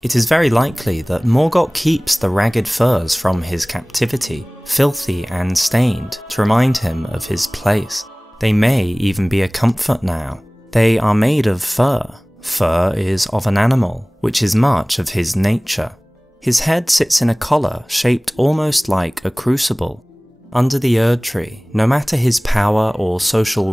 It is very likely that Morgott keeps the ragged furs from his captivity, filthy and stained, to remind him of his place. They may even be a comfort now. They are made of fur. Fur is of an animal, which is much of his nature. His head sits in a collar shaped almost like a crucible. Under the Erdtree, no matter his power or social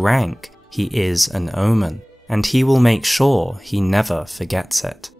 rank, he is an omen, and he will make sure he never forgets it.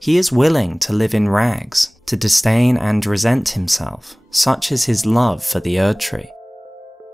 He is willing to live in rags, to disdain and resent himself, such is his love for the Erdtree.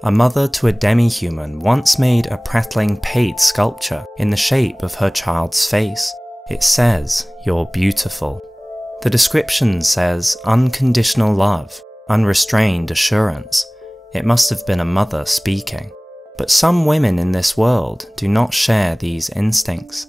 A mother to a demi-human once made a Prattling Pate sculpture in the shape of her child's face. It says, you're beautiful. The description says unconditional love, unrestrained assurance. It must have been a mother speaking. But some women in this world do not share these instincts.